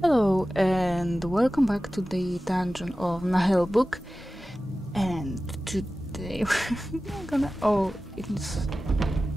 Hello and welcome back to the dungeon of Naheulbeuk And today we're gonna oh it's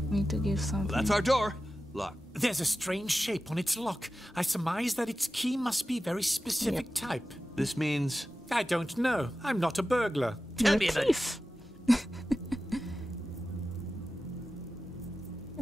me to give something. That's our door. Lock. There's a strange shape on its lock. I surmise that its key must be very specific type. This means I don't know. I'm not a burglar. You're Tell me about it. thief.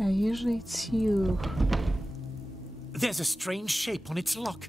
uh, usually it's you. There's a strange shape on its lock.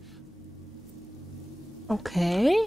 Okay.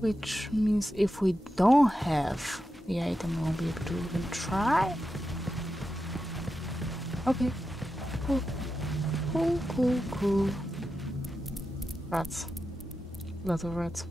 Which means if we don't have the item, we won't be able to even try. Okay. Cool. Cool, cool, cool. Rats. Lot of rats.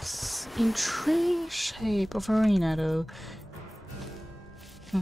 S- In tree shape of arena though. Hmm.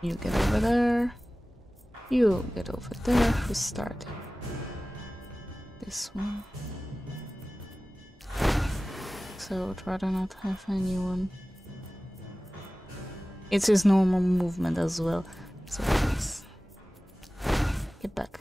You get over there. You get over there. We start this one. So I'd rather not have anyone. It's his normal movement as well. So please get back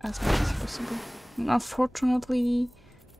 as much as possible. Unfortunately,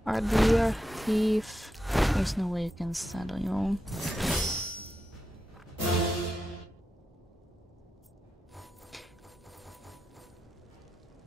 our dear thief, there's no way you can stand on your own.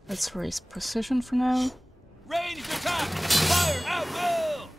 Let's raise precision for now. range attack. Fire at will.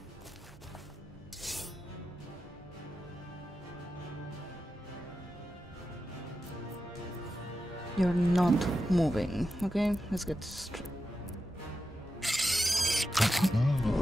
You're not moving, okay? Let's get straight.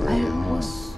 I was.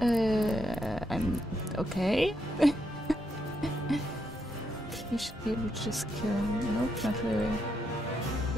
Uh, I'm okay. you should be able to just kill him. Nope, not really.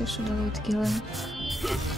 Should to kill him.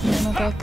Then attack.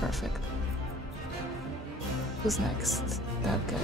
Perfect. Who's next? That guy.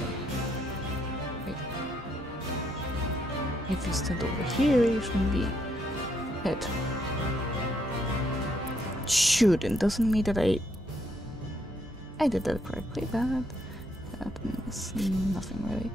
Wait. If you stand over here, you shouldn't be hit. Shouldn't doesn't mean that I I did that correctly, but that means nothing really.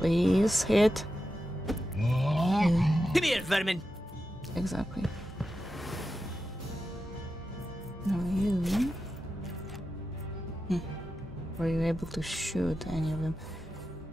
Please hit. Come here, vermin. Exactly. Now you. Hmm. Were you able to shoot any of them?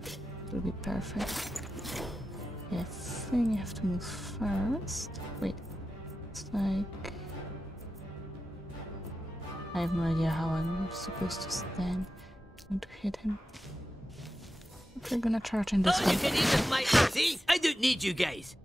It would be perfect. Yeah, I think you have to move fast. Wait, it's like I have no idea how I'm supposed to stand and to hit him. But we're gonna charge in this Oh, one. you can even my See, I don't need you guys.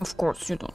Of course you don't.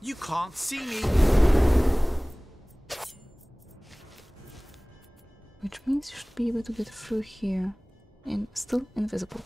You can't see me. Which means you should be able to get through here. And still invisible.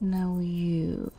Now you.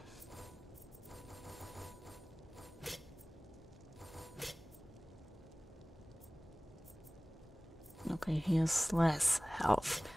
Okay, he has less health.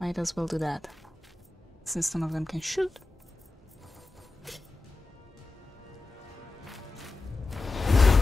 Might as well do that. Since none of them can shoot.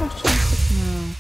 No.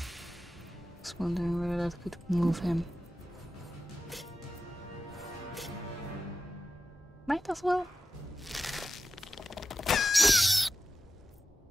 Just wondering whether that could move him. Might as well.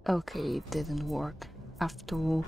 Okay, it didn't work. After all.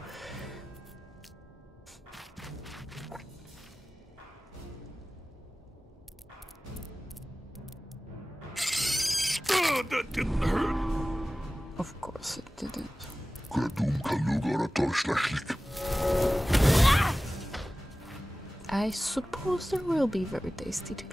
Suppose they will be very tasty too.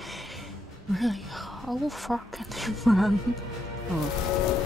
Really, how far can they run? Oh.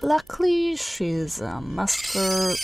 Luckily, she's a master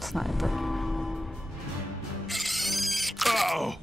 sniper. Ow.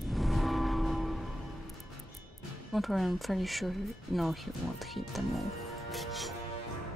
Don't worry, I'm pretty sure. No, he won't hit them all.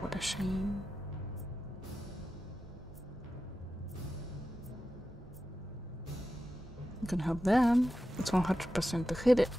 What a shame. Can help them. It's 100% to hit it.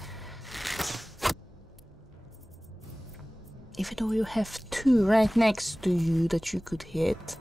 Even though you have two right next to you that you could hit.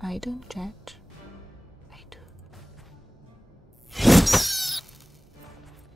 I do, chat. I do.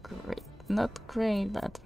Great. Not great, but.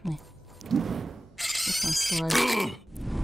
This one's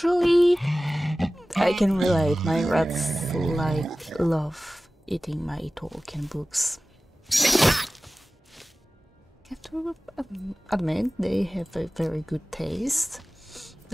Actually, I can relate. My rats like love eating my Tolkien books. I Have to admit they have a very good taste.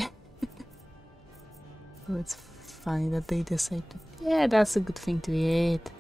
it's funny that they decide to. Yeah, that's a good thing to eat.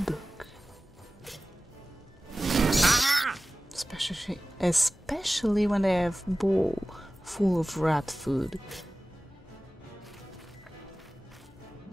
Book. Especially, especially when they have bowl full of rat food.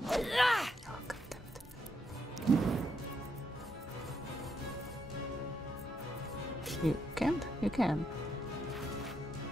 Oh. You can't? You can.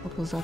What was that?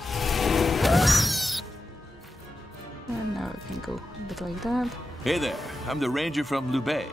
And now I can go a bit like that. Hey there, I'm the ranger from Lubei.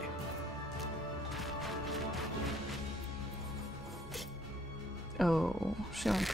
Oh, Sean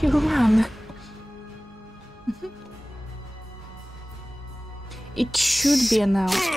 he ran. it should be announced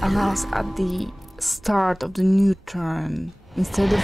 announced at the start of the new turn instead of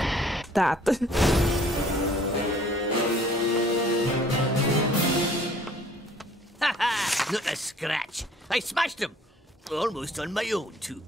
that. Not a scratch. I smashed him. Almost on my own, too.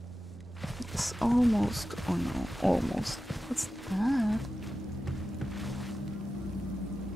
it's almost. Oh no, almost. What's that?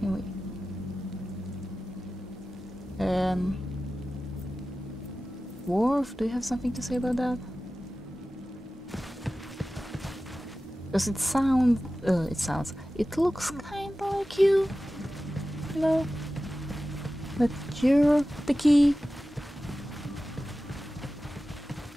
Anyway. Um. Worf, do you have something to say about that? Does it sound? Uh, it sounds. It looks kind of like you. Know. That you're the key.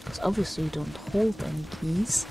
Because obviously you don't hold any keys.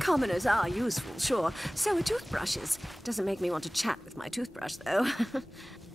Commoners are useful, sure. So are toothbrushes. Doesn't make me want to chat with my toothbrush, though.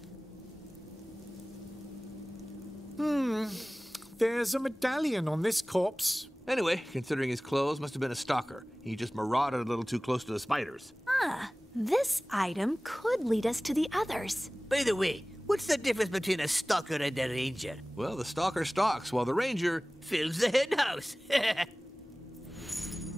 There's a medallion on this corpse. Anyway, considering his clothes, must have been a stalker. He just marauded a little too close to the spiders. Ah, This item could lead us to the others. By the way, what's the difference between a stalker and a ranger? Well, the stalker stalks, while the ranger. Fills the hen house.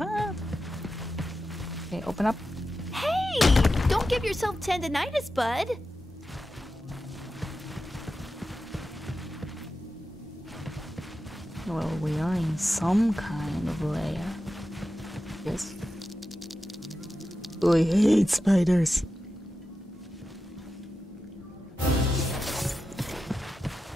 Ah. Okay, open up. Hey! Don't give yourself tendonitis, bud. Well, we are in some kind of layer. Yes. I hate spiders.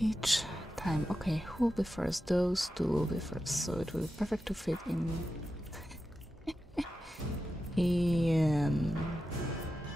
Each time. Okay, who will be first? Those two will be first. So it will be perfect to fit in. in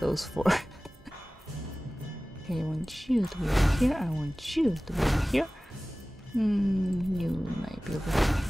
those four. I want you to be over here. I want you to be over here. Hmm, you might be over here.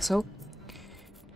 So.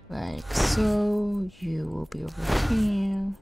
Like so. You will be over here.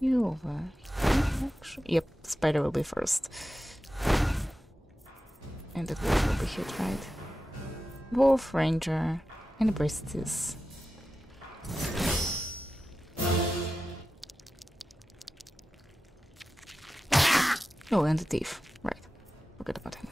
You over here. Actually, yep, spider will be first. And the wolf will be here, right? Wolf, ranger, and the priestess. Oh, and the thief. Right. Forget about him.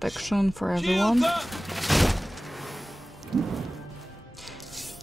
Protection for everyone.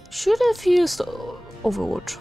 Should have used Overwatch.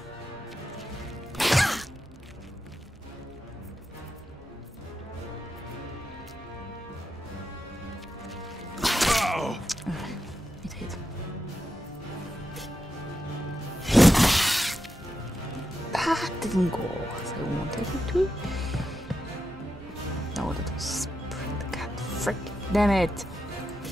Frick. Damn it.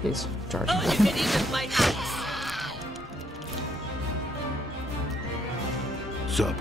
Please charge oh, me. you can eat with my axe. Sup?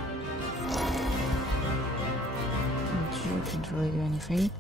You can't really do anything.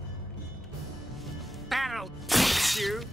That'll teach you.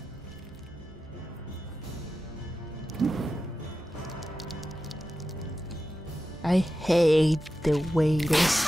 I I hate the way this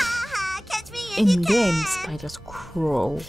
Catch me in-game spiders crawl.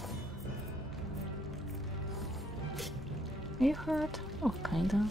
Are you hurt? Oh, kinda.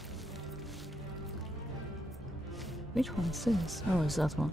Which one is this? Oh, it's that one.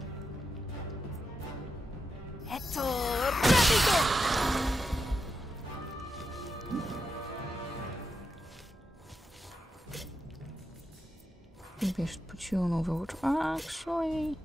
Maybe I should put you on Overwatch. Actually,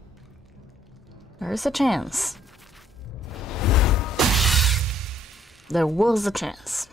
there is a chance. There was a chance.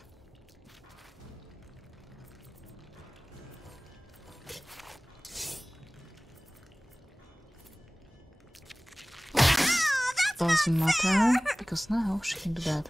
Doesn't matter because now she can do that.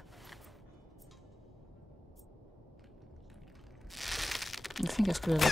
I think I screwed up.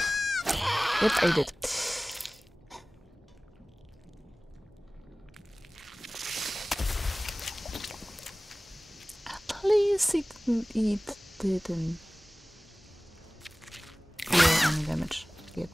Yep, I did. At least it, it didn't deal any damage yet.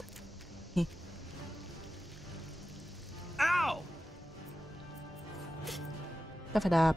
Tough it up.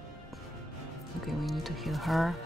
Okay, we need to heal her.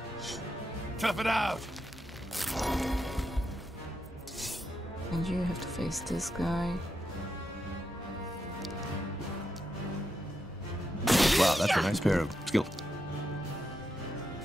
Tough it out. And you have to face this guy. Wow, that's a nice pair of skills.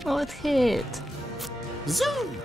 Oh, it hit! Zoom!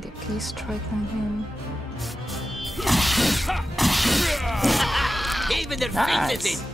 Get key strike on him. Even their Nice. faces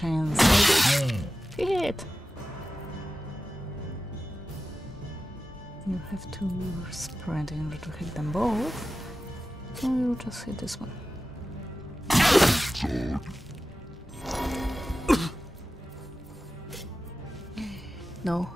there is a chance. Hit! You have to sprint in order to hit them both. So you'll just hit this one. no.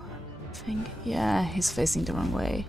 I think. Yeah, he's facing the wrong way.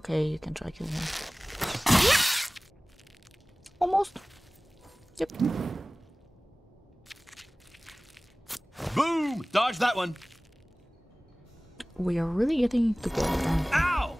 Okay, you can try killing him. Almost. Yep. Boom! Dodge that one. We are really getting aren't we? Ow!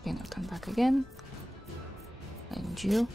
Okay, now turn back again. And you.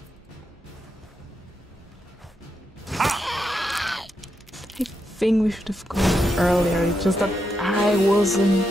Think we should have gone earlier. It's just that I wasn't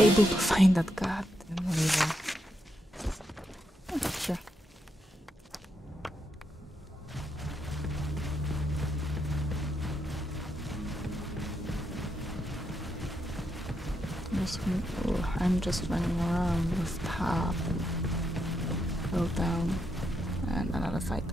able to find that lever. Oh, sure. I'm just running around with tab and down and another fight.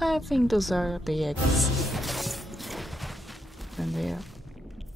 I think those are the eggs. And they are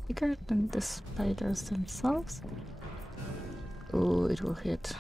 bigger than the spiders themselves. Oh, it will hit.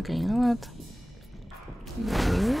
Okay, you know what? You.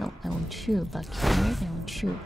No, I want you back here. I want you.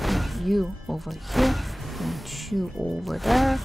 Want you over here. I want you over there.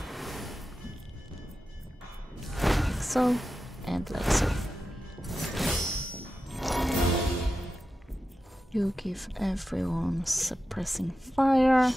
Like so. And like so. You give everyone suppressing fire.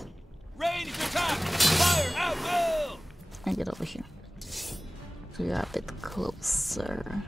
Range attack! Fire out! Oh! and get over here. So you're a bit closer.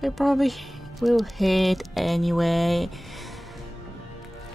They probably will hit anyway.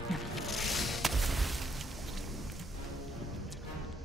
Yeah.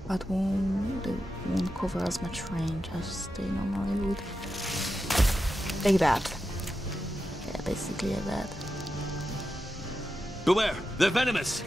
But won't, they won't cover as much range as they normally would. Like that. Yeah, basically like that. Beware! They're venomous!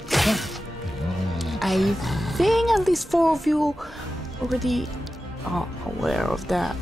I think at least four of you already are aware of that.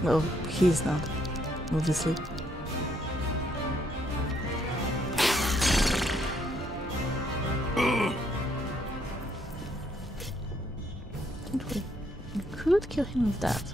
Well, he's not, obviously. Can't we? Could kill him with that.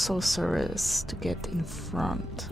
I sorcerers to get in front.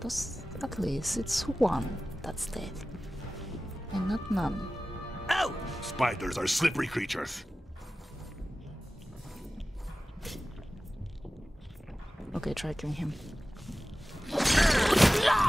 Thus, at least it's one that's dead. And not none. Oh! Spiders are slippery creatures. Okay, try killing him.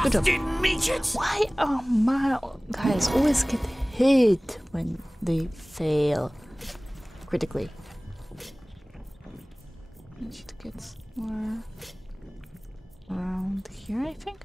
Good job. Didn't meet it! Why are my guys always get hit when they fail critically? I need to get somewhere around here, I think.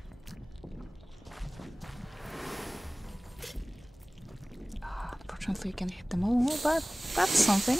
Ah, Unfortunately, I can hit them all, but that's something.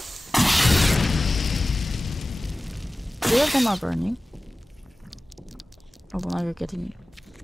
Three of them are burning. Although now you're getting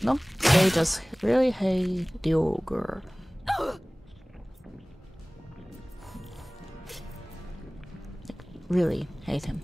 Nope, they just really hate the ogre. Really hate him.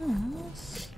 Yes.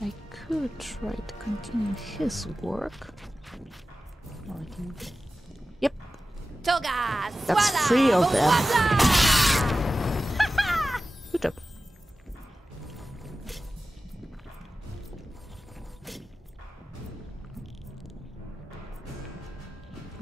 I could try to continue his work. Or I can... Yep, Toga, that's three of them. Good job.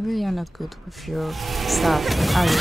Really are not good with your stuff, are you?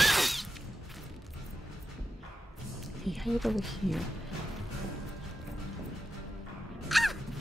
He hide over here.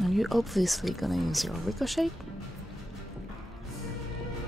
Now you're obviously gonna use your ricochet.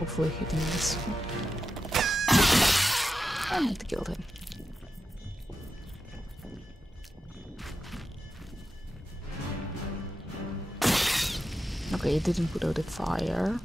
Hopefully hitting this one. I need to kill him. Okay, it didn't put out the fire.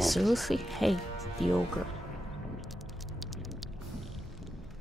Seriously hate the ogre.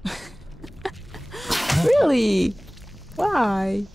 really? Why?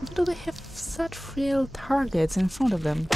Why do they have such real targets in front of them?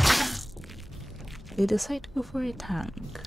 They decide to go for a tank.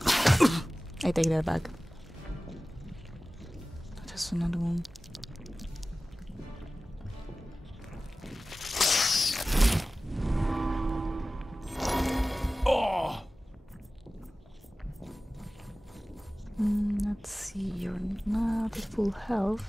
I take that back. Just another one. Health.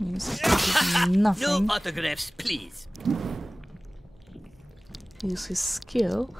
Means you can do No autographs, please. Use his skill.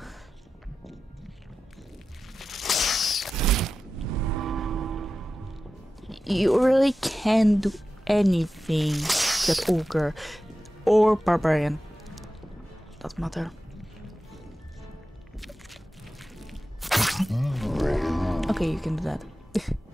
You really can't do anything that ogre or barbarian. Doesn't matter. Oh, okay, you can do that.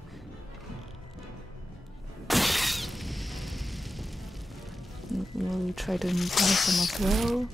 We'll try to neutralize them as well.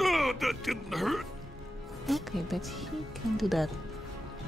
Oh, that didn't hurt. Okay, but he can do that.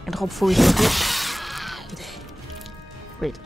And hopefully he'll do it. Great.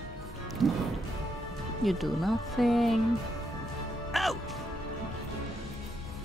You do nothing. Oh!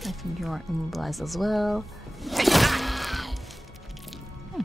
I think you are immobilized as well. Hmm.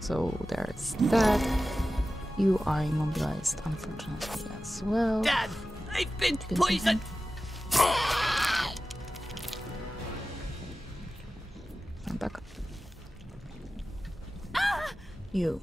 So there's that. You are immobilized, unfortunately, as well. Dad, I've been poisoned! I'm back. Ah! You.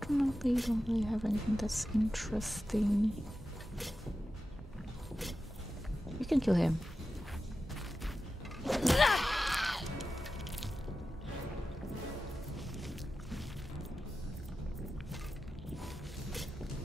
Fortunately, you don't really have anything that's interesting. You can kill him.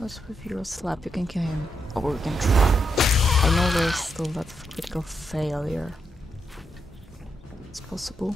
With your slap you can kill him. Oh, or you can try. I know there's still that critical failure. It's possible.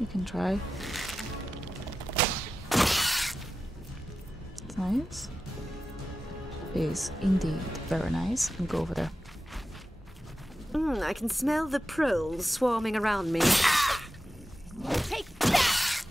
You can try. Nice. is indeed very nice. And go over there. Mm, I can smell the proles swarming around me. Take that!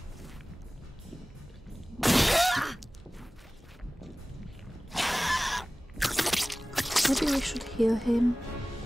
Maybe we should heal him.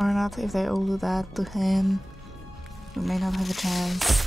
or not, if they all do that to him. We may not have a chance.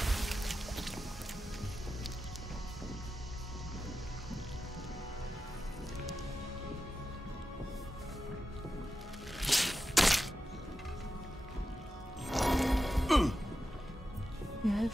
Have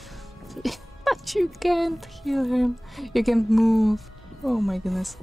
but you can't heal him. You can't move. Oh my goodness.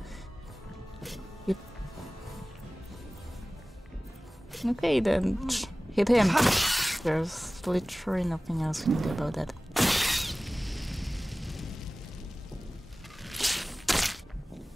Yep. Okay then. Hit him. There's literally nothing else we can do about that.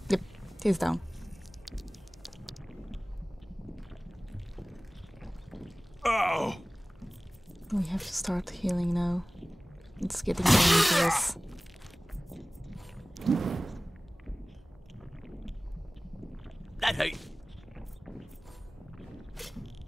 Yep, he's down. Oh! We have to start healing now. It's getting dangerous.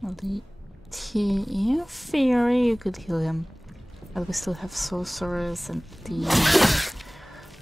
Well, the, he, in theory, you could heal him. But we still have sorcerers and the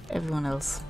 everyone else.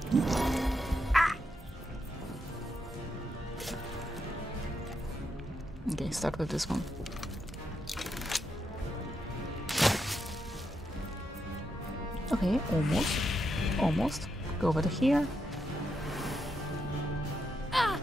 Okay, start with this one. Okay, almost. Almost. Go over to here. Ah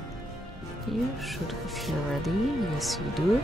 You should if you're ready. Yes, you do.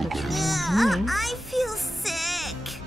Means I feel sick.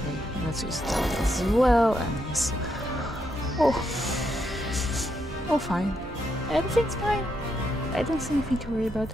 Okay, let's use that as well. And. Oh. Oh, fine. Everything's fine. I don't see anything to worry about.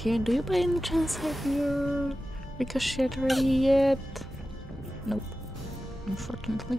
Here. Do you by any chance have your ricochet ready yet? Nope. Unfortunately.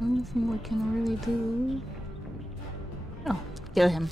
Only thing we can really do. Oh, kill him.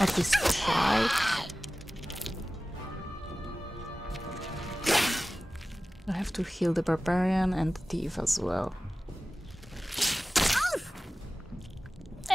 At least try. I have to heal the barbarian and the thief as well.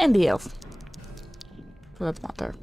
And the elf. For that matter.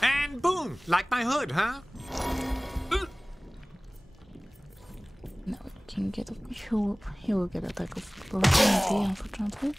And boom! Like my hood, huh? Now we can get he will, he will get attack of opportunity, unfortunately.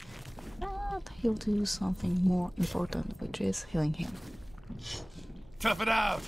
But he'll do something more important, which is healing him. Tough it out!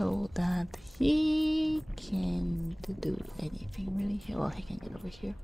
So that he can do anything really. Well, he can get over here.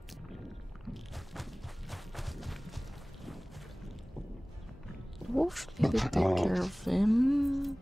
Wolf be take care of him.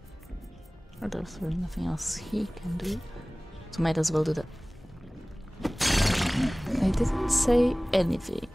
Or there's really nothing else he can do. So might as well do that. I didn't say anything.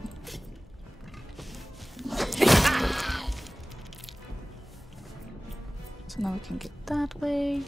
So now we can get that way.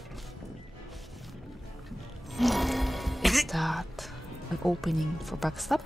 That an opening for backstab?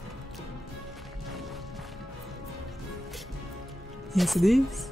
Yes, it is.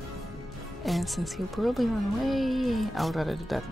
And since he'll probably run away, I would rather do that.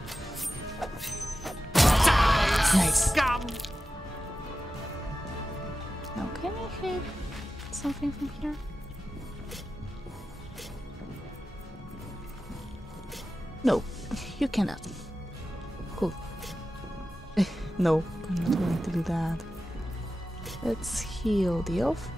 Nice. Scum! Now, can I hit something from here? No, you cannot. No, I'm not going to do that. Let's heal the elf.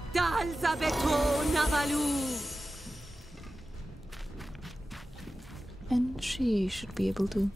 And she should be able to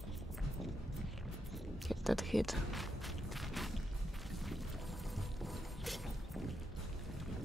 get that hit.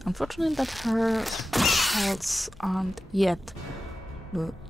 Unfortunate that her healths aren't yet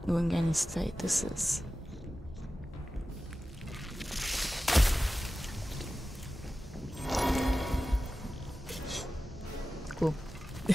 doing any statuses. Cool.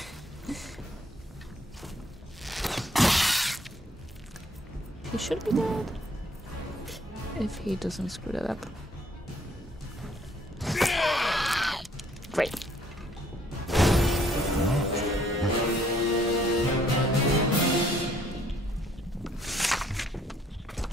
he should be dead. If he doesn't screw that up. Great.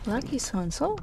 Lucky so-and-so.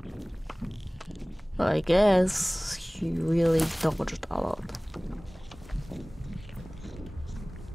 I guess he really dodged a lot.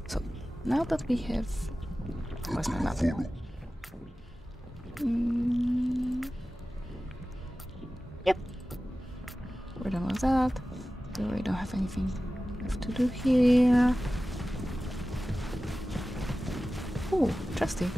So, now that we have... Where's my map? Mm. Yep. We're done with that. So we don't have anything left to do here. Oh, trusty.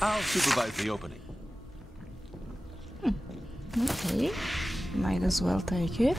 I'll supervise the opening. Okay, might as well take it.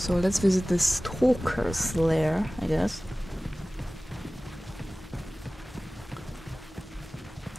So let's visit the Stalker's lair, I guess.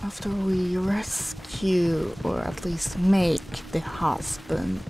After we rescue, or at least make the husband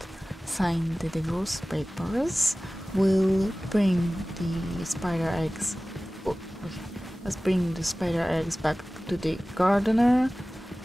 sign the divorce papers, we'll bring the spider eggs. Oh, okay. Let's bring the spider eggs back to the gardener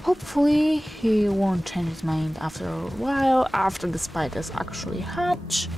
Hopefully he won't change his mind after a while, after the spiders actually hatch.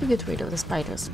We get rid of the spiders.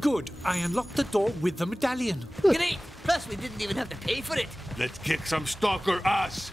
Good. I unlocked the door with the medallion. Great! Plus, we didn't even have to pay for it. Let's kick some stalker ass.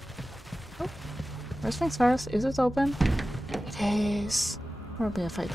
First things first, is it open? It is. Probably a fight.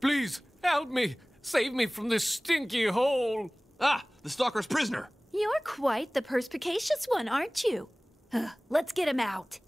Please, help me! Save me from this stinky hole! Ah, the stalker's prisoner. You're quite the perspicacious one, aren't you? Ugh, let's get him out.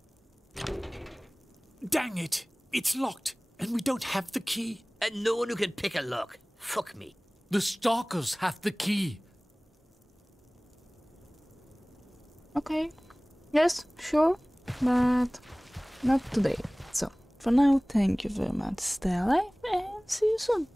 Dang it! It's locked, and we don't have the key. And no one who can pick a lock. Fuck me. The stalkers have the key. Okay. Yes, sure, but not today. So, for now, thank you very much, stay alive, and see you soon.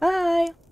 Bye!